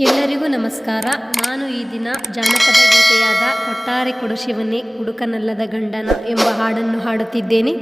ಎಲ್ಲರಿಗೂ ನಮಸ್ಕಾರ. ನಾನು ಈ ದಿನ ಜಾನಪದ ಗೀತೆಯಾದ ಕೊಟ್ಟಾರೆ ಕೊಡು ಶಿವನೇ ಹುಡುಕನಲ್ಲದ ಗಂಡನ ಎಂಬ ಹಾಡನ್ನು ಹಾಡುತ್ತಿದ್ದೇನೆ.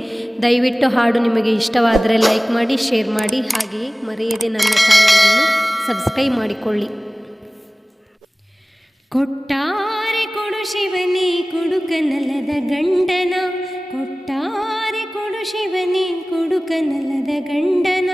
ದಯವಿಟ್ಟು ಹಾಡು ನಿಮಗೆ ಇಷ್ಟವಾದರೆ ಲೈಕ್ ಮಾಡಿ, ಶೇರ್ ಮಾಡಿ, ಹಾಗೆಯೇ ಮರೆಯದೆ ನನ್ನ ಚಾನಲನ್ನು ಸಬ್ಸ್ಕ್ರೈಬ್ ಮಾಡಿಕೊಳ್ಳಿ. ಕೊಟ್ಟಾರೆ ಕೊಡು ಶಿವನೇ ಕುಡುಕನಲ್ಲದ ಗಂಡನ. ಕೊಟ್ಟಾರೆ ಕೊಡು ಶಿವನೇ ಕುಡುಕನಲ್ಲದ ಗಂಡನ.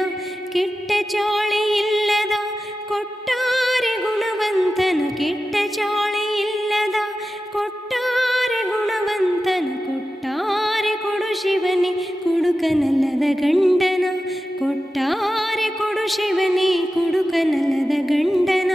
ಕೆಟ್ಟ ಚಾಳೆ ಕೆಟ್ಟ ಜಾಳಿ ಇಲ್ಲದ ಕೊಟ್ಟಾರೆ ಗುಣವಂತನ, ಕೊಟ್ಟಾರೆ ಕೊಡು ಶಿವನೇ, ಕುಡುಕನಲ್ಲದ ಗಂಡನ, ಕೊಟ್ಟಾರೆ ಕೊಡು ಶಿವನೇ, ಕುಡುಕನಲ್ಲದ ಗಂಡನ.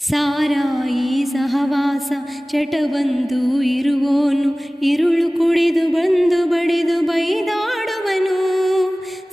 ಸಾರಾಯಿ ಸಹವಾಸ, ಚಟವಂದು ಇರುವೋನು, ಇರುಳು ಕುಡಿದು ಬಂದು ಬಡಿದು ಬೈದಾಡುವನು.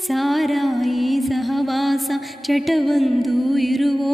ಸಾರಾಯಿ ಸಹವಾಸ, ಚಟವಂದು ಇರುವೋನು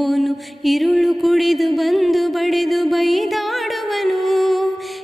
ಇರುಳು ಕುಡಿದು ಬಂದು ಬಡಿದು ಬೈದಾಡುವನು.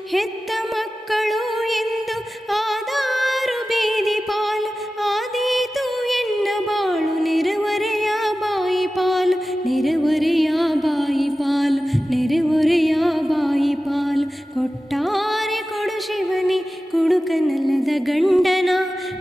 ಹೆತ್ತ ಮಕ್ಕಳು ಎಂದು ಆದಾರು ಬೀದಿ ಪಾಲು. ಆದೀತು ಎನ್ನ ಬಾಳು ನೆರೆವರೆಯ ಬಾಯಿ ಪಾಲು. ನೆರೆವರೆಯ ಬಾಯಿ ಪಾಲು ನೆರೆವರೆಯ ಬಾಯಿ ಪಾಲು. ಕೊಟ್ಟಾರೆ ಕೊಡು ಶಿವನೇ, ಕುಡುಕನಲ್ಲದ ಗಂಡನ.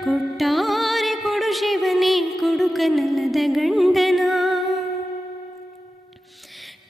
ಕೊಟ್ಟಾರೆ ಕೊಡು ಶಿವನೇ, ಕುಡುಕನಲ್ಲದ ಗಂಡನ.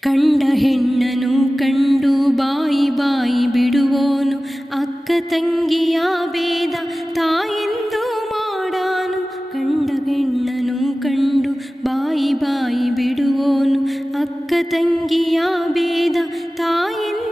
ಕಂಡ ಹೆಣ್ಣನು ಕಂಡು ಬಾಯಿ ಬಾಯಿ ಬಿಡುವೋನು, ಅಕ್ಕ ತಂಗಿಯ ಬೇದ ತಾಯೆಂದು ಮಾಡಾನು. ಕಂಡ ಹೆಣ್ಣನು ಕಂಡು ಬಾಯಿ ಬಾಯಿ ಬಿಡುವೋನು, ಅಕ್ಕ ತಂಗಿಯ ಬೇದ ತಾಯೆಂದು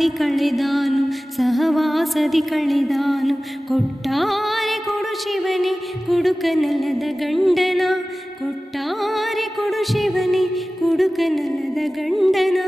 ಸಹವಾಸದಿ ಕಳೆದಾನು ಸಹವಾಸದಿ ಕಳೆದಾನು. ಕೊಟ್ಟಾರೆ ಕೊಡು ಶಿವನೇ, ಕುಡುಕನಲ್ಲದ ಗಂಡನ. ಕೊಟ್ಟಾರೆ ಕೊಡು ಶಿವನೇ, ಕುಡುಕನಲ್ಲದ ಗಂಡನ.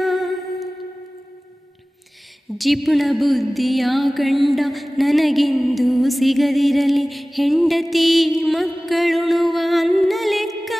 ಜಿಪುಣ ಬುದ್ಧಿಯ ಗಂಡ, ನನಗೆಂದು ಸಿಗದಿರಲಿ. ಹೆಂಡತಿ ಮಕ್ಕಳುಣುವ ಅನ್ನ ಲೆಕ್ಕ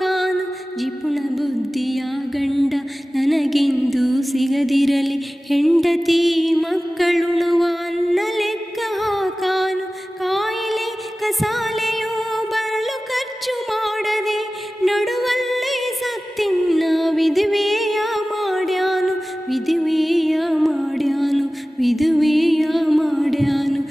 ಕಾನು. ಜಿಪುಣ ಬುದ್ಧಿಯ ಗಂಡ, ನನಗೆಂದು ಸಿಗದಿರಲಿ. ಹೆಂಡತಿ ಮಕ್ಕಳುಣುವ ಅನ್ನ ಲೆಕ್ಕ ಹಾಕಾನು, ಕಾಯಿಲೆ ಕಸಾಲೆಯೂ ಬರಲು ಖರ್ಚು ಮಾಡದೆ ನಡುವಲ್ಲೇ ಸತ್ತಿನ್ನ ವಿಧವೆಯ ಮಾಡ್ಯಾನು ವಿಧವೆಯ ಮಾಡ್ಯಾನು ವಿಧವೆಯ ಮಾಡ್ಯಾನು.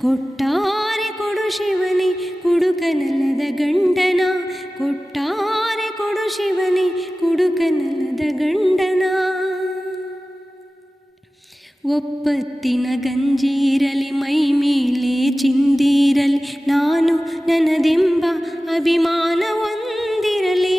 ಕೊಟ್ಟಾರೆ ಕೊಡು ಶಿವನೇ, ಕುಡುಕನಲ್ಲದ ಗಂಡನ. ಕೊಟ್ಟಾರೆ ಕೊಡು ಶಿವನೇ, ಕುಡುಕನಲ್ಲದ ಗಂಡನ ಒಪ್ಪತ್ತಿನ ಗಂಜೀರಲಿ, ಮೈ ಮೇಲೆ ಚಿಂದಿರಲಿ, ನಾನು ನನ್ನದೆಂಬ ಅಭಿಮಾನ ಹೊಂದಿರಲಿ.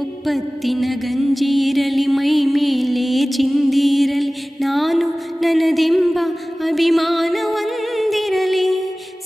ಒಪ್ಪತ್ತಿನ ಗಂಜೀರಲಿ, ಮೈ ಮೇಲೆ ಚಿಂದಿರಲಿ, ನಾನು ನನ್ನದೆಂಬ ಅಭಿಮಾನ ಹೊಂದಿರಲಿ.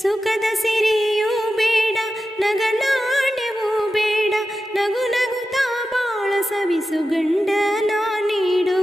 ಸುಖದ ಸಿರಿಯೂ ಬೇಡ, ನಗನಾಣ್ಯವೂ ಬೇಡ, ನಗು ನಗುತ್ತಾ ಬಾಳ ಸವಿಸು ಗಂಡನ ನೀಡು.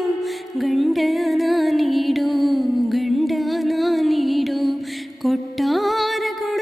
ಗಂಡನ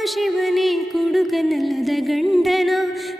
ಶಿವನೇ ಕುಡುಕನಲ್ಲದ ಗಂಡನ.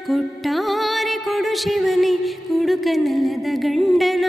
ಕೊಟ್ಟಾರೆ ಕೊಡು ಶಿವನೇ ಕುಡುಕನಲ್ಲದ ಗಂಡನ.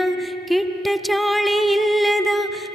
ಕೆಟ್ಟ ಚಾಳಿ ಇಲ್ಲದ,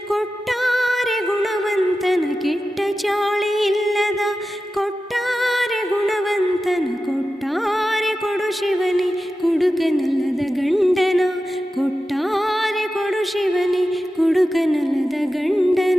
ಕೊಟ್ಟಾರೆ ಗುಣವಂತನ. ಕೆಟ್ಟ ಚಾಳಿ ಇಲ್ಲದ, ಕೊಟ್ಟಾರೆ ಗುಣವಂತನ. ಕೊಟ್ಟಾರೆ ಕೊಡು ಶಿವನೇ ಕುಡುಕನಲ್ಲದ ಗಂಡನ. ಕೊಟ್ಟಾರೆ ಕೊಡು ಶಿವನೇ ಕುಡುಕನಲ್ಲದ ಗಂಡನ.